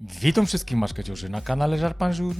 Witam wszystkich maszkaciorzy na kanale Żarpanżur.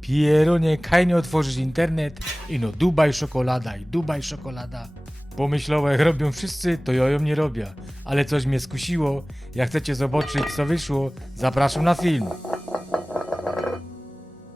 Pieronie, kajnie otworzysz internet i no Dubaj czekolada i Dubaj czekolada. Pomyślałem, jak robią wszyscy, to ja ją nie robię. Ale coś mnie skusiło. Jak chcecie zobaczyć co wyszło, zapraszam na film.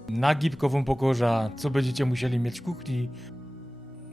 Nagibkową pokorza, co będziecie musieli mieć w kuchni.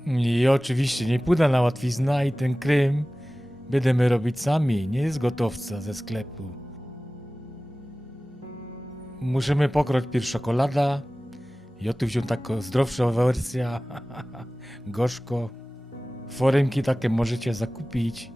I oczywiście nie puda na łatwizna i ten krym będziemy robić sami, nie z gotowca ze sklepu. Musimy pokroć pierw czekolada. Ja tu wziął taką zdrowszą wersja. Gorzko. Foremki takie możecie zakupić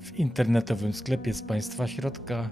w internetowym sklepie z państwa środka.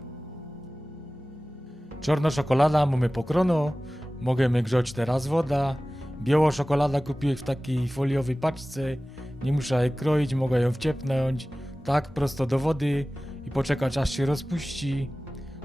Czarna czekolada mamy pokrono. Możemy grzać teraz woda. Biała czekolada kupiłem w takiej foliowej paczce. Nie muszę jej kroić, mogę ją wciepnąć. Tak, prosto do wody i poczekać aż się rozpuści.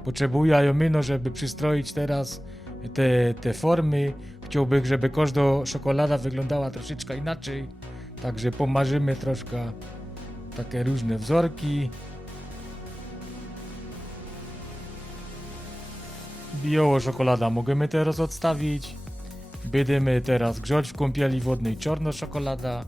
Potrzebuję jomino, żeby przystroić teraz te, te formy. Chciałbym, żeby każda czekolada wyglądała troszeczkę inaczej. Także pomarzymy troszkę takie różne wzorki. Białą czekolada możemy teraz odstawić. Będziemy teraz grzać w kąpieli wodnej czarna czekolada.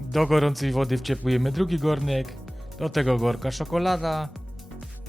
Do gorącej wody wciepujemy drugi gornek. Do tego gorka czekolada.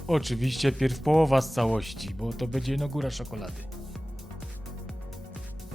Oczywiście pierw połowa z całości, bo to będzie no góra czekolady.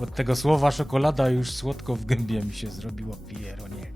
Od tego słowa czekolada już słodko w gębie mi się zrobiło, pieronie.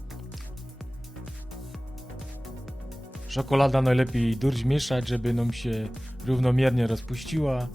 Czekolada najlepiej durć mieszać, żeby nam się równomiernie rozpuściła.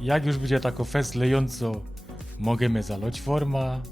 Jak już będzie tako fest lejąco, możemy zalać forma.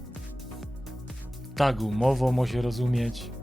Tak umowo może rozumieć.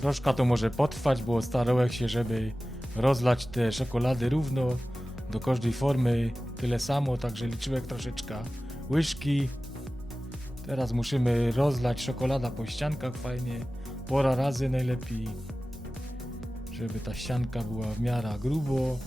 Troszkę to może potrwać, bo starałem się, żeby rozlać te czekolady równo do każdej formy tyle samo, także liczyłem troszeczkę łyżki. Teraz musimy rozlać czekolada po ściankach fajnie, pora razy najlepiej, żeby ta ścianka była w miarę grubo.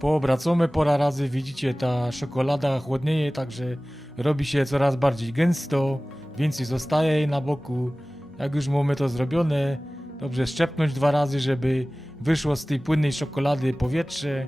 Poobracamy pora razy, widzicie ta czekolada chłodnieje, także robi się coraz bardziej gęsto, więcej zostaje jej na boku. Jak już mamy to zrobione, dobrze szczepnąć dwa razy, żeby wyszło z tej płynnej czekolady powietrze.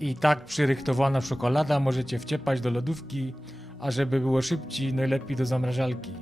I tak przyrychtowana czekolada możecie wciepać do lodówki, a żeby było szybciej, najlepiej do zamrażalki.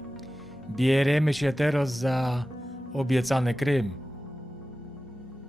Bierzemy się teraz za obiecany krym.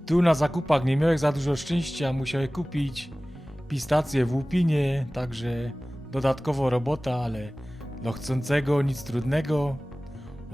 Tu na zakupach nie miałem za dużo szczęścia, musiałem kupić pistacje w łupinie, także dodatkowo robota, ale dla chcącego nic trudnego.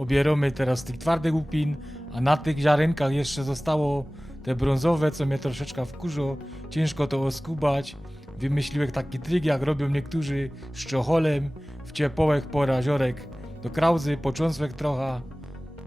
Obieramy teraz tych twardych łupin, a na tych ziarenkach jeszcze zostało te brązowe, co mnie troszeczkę wkurzo. Ciężko to oskubać. Wymyśliłem taki trik, jak robią niektórzy z czocholem, w ciepłych pora ziorek do krauzy, począsłek trochę.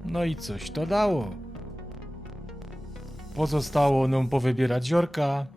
No i coś to dało. Pozostało nam powybierać ziorka.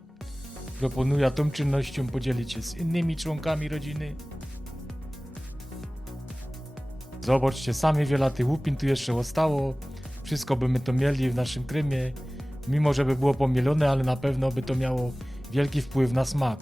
Proponuję tą czynnością podzielić się z innymi członkami rodziny. Zobaczcie, sami wiele tych łupin tu jeszcze zostało. Wszystko by my to mieli w naszym Krymie. Mimo, żeby było pomielone, ale na pewno by to miało wielki wpływ na smak.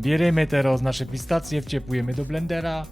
Bierzemy teraz nasze pistacje, wciepujemy do blendera.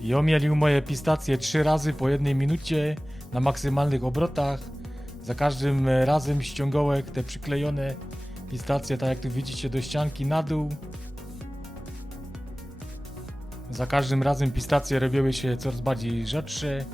I omielił moje pistacje trzy razy po jednej minucie na maksymalnych obrotach. Za każdym razem ściągałem te przyklejone pistacje, tak jak tu widzicie, do ścianki na dół. Za każdym razem pistacje robiły się coraz bardziej rzadsze.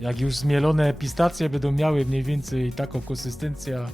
Jak już zmielone pistacje będą miały mniej więcej taką konsystencję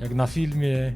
jak na filmie,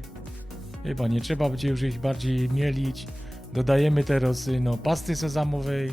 chyba nie trzeba będzie już ich bardziej mielić. Dodajemy teraz no, pasty sezamowej.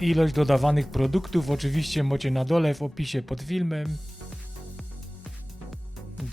Ilość dodawanych produktów oczywiście macie na dole w opisie pod filmem.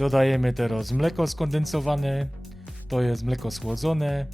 Dodajemy teraz mleko skondensowane. To jest mleko schłodzone.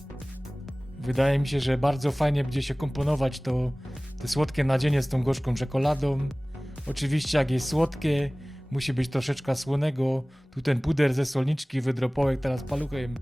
Wydaje mi się, że bardzo fajnie będzie się komponować to te słodkie nadzienie z tą gorzką czekoladą. Oczywiście jak jest słodkie, musi być troszeczkę słonego. Tu ten puder ze solniczki wydropołek teraz paluchem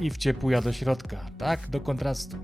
i wciepuja do środka, tak? Do kontrastu.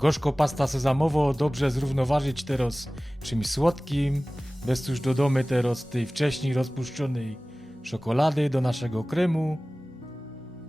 Gorzko pasta sezamowo dobrze zrównoważyć teraz czymś słodkim. Bez już dodamy teraz tej wcześniej rozpuszczonej czekolady do naszego kremu.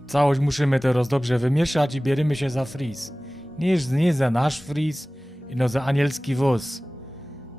Całość musimy teraz dobrze wymieszać i bierzemy się za fris. Nie, nie za nasz fris, no za anielski wóz.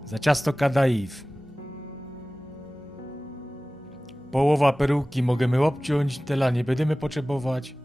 Za ciasto kadaiw. Połowa peruki możemy obciąć, tela nie będziemy potrzebować,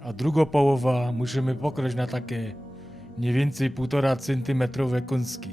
a drugą połowa musimy pokroić na takie mniej więcej 1,5 centymetrowe kąski.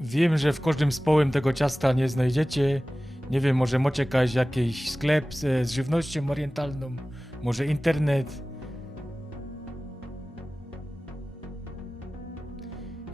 Wiem, że w każdym z połem tego ciasta nie znajdziecie. Nie wiem, może macie jakiś sklep z, z żywnością orientalną, może internet.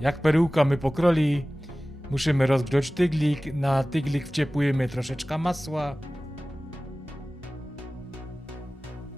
Jak peruka my pokroli, musimy rozgrzać tyglik. Na tyglik wciepujemy troszeczkę masła.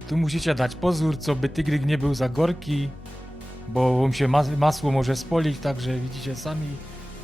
Tu musicie dać pozór, co by tyglik nie był za gorki, bo wam się mas masło może spolić, także widzicie sami.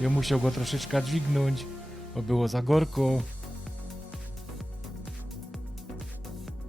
Ja musiał go troszeczkę dźwignąć, bo było za gorko.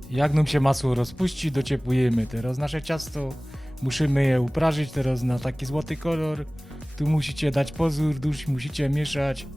Jak nam się masło rozpuści, dociepujemy teraz nasze ciasto. Musimy je uprażyć teraz na taki złoty kolor. Tu musicie dać pozór, dusz musicie mieszać,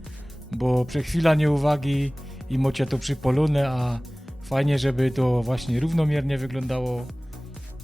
bo przez chwila nieuwagi i macie to przypolone, a fajnie, żeby to właśnie równomiernie wyglądało,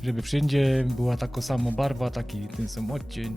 żeby wszędzie była taka sama barwa, taki ten sam odcień.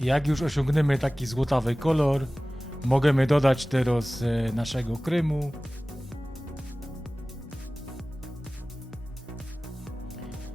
Jak już osiągniemy taki złotawy kolor, możemy dodać teraz e, naszego krymu.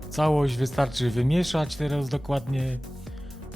Całość wystarczy wymieszać teraz dokładnie.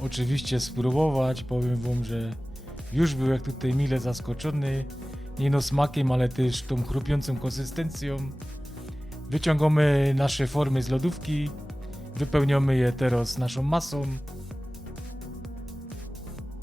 Oczywiście spróbować. Powiem wam, że już był jak tutaj mile zaskoczony. Nie no smakiem, ale też tą chrupiącą konsystencją. Wyciągamy nasze formy z lodówki. Wypełniamy je teraz naszą masą.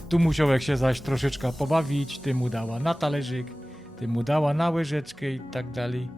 Tu musiałek się zaś troszeczkę pobawić, tym mu dała na talerzyk, tym mu dała na łyżeczkę i tak dalej.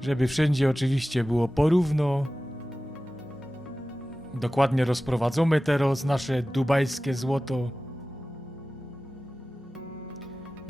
Żeby wszędzie oczywiście było porówno. Dokładnie rozprowadzamy teraz nasze dubajskie złoto.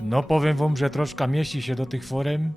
No powiem wam, że troszkę mieści się do tych forem.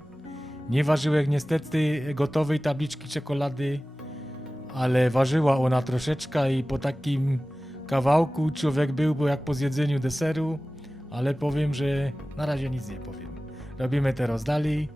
Nie ważyłek niestety gotowej tabliczki czekolady, ale ważyła ona troszeczkę i po takim kawałku człowiek byłby jak po zjedzeniu deseru, ale powiem, że na razie nic nie powiem. Robimy teraz dalej.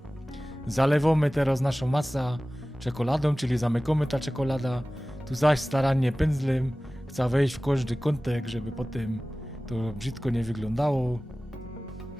Zalewamy teraz naszą masę czekoladą, czyli zamykamy ta czekolada. Tu zaś starannie pędzlem chcę wejść w każdy kątek, żeby potem to brzydko nie wyglądało.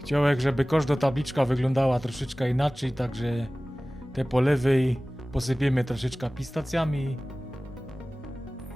Chciałem, żeby każda tabliczka wyglądała troszeczkę inaczej, także te po lewej posypiemy troszeczkę pistacjami.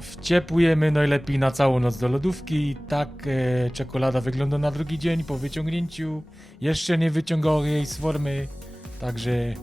Wciepujemy najlepiej na całą noc do lodówki. Tak e, czekolada wygląda na drugi dzień po wyciągnięciu. Jeszcze nie wyciągało jej z formy, także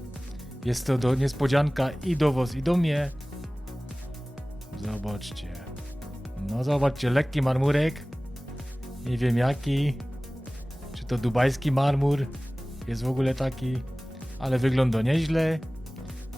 jest to do niespodzianka i do was i do mnie. Zobaczcie. No zobaczcie, lekki marmurek. Nie wiem jaki. Czy to dubajski marmur jest w ogóle taki, ale wygląda nieźle.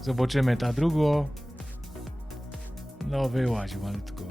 Zobaczymy ta drugą. No wyłaź malutko.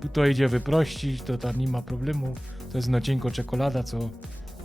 Tutaj idzie wyprościć, to tam nie ma problemu. To jest no cienko czekolada, co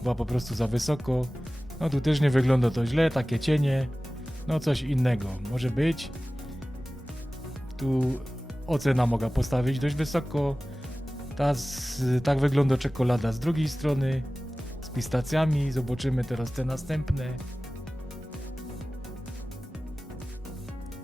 była po prostu za wysoko. No tu też nie wygląda to źle, takie cienie. No coś innego może być. Tu ocena mogę postawić dość wysoko. Ta z, tak wygląda czekolada z drugiej strony. Pistacjami. Zobaczymy teraz te następne.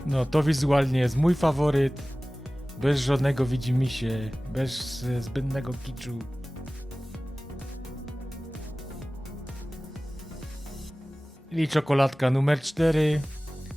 No to wizualnie jest mój faworyt. Bez żadnego widzimy się, bez e, zbędnego kiczu. I czekoladka numer 4.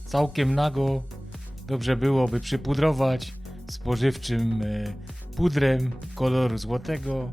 Całkiem nago. Dobrze byłoby przypudrować spożywczym e, pudrem koloru złotego.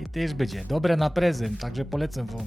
I też będzie dobre na prezent, także polecam wam.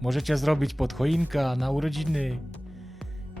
Możecie zrobić pod choinka, na urodziny,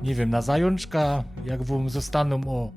nie wiem, na zajączka, jak wam zostaną o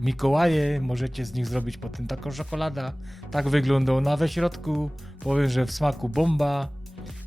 Mikołaje, możecie z nich zrobić potem taką czekolada. Tak wygląda ona we środku. Powiem, że w smaku bomba.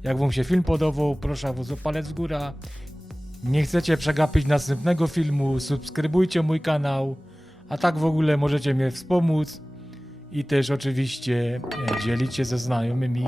Jak wam się film podobał, proszę was o palec w górę. Nie chcecie przegapić następnego filmu, subskrybujcie mój kanał. A tak w ogóle możecie mnie wspomóc. I też oczywiście e, dzielicie ze znajomymi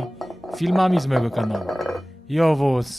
filmami z mojego kanału. I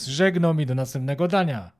żegnam i do następnego dania.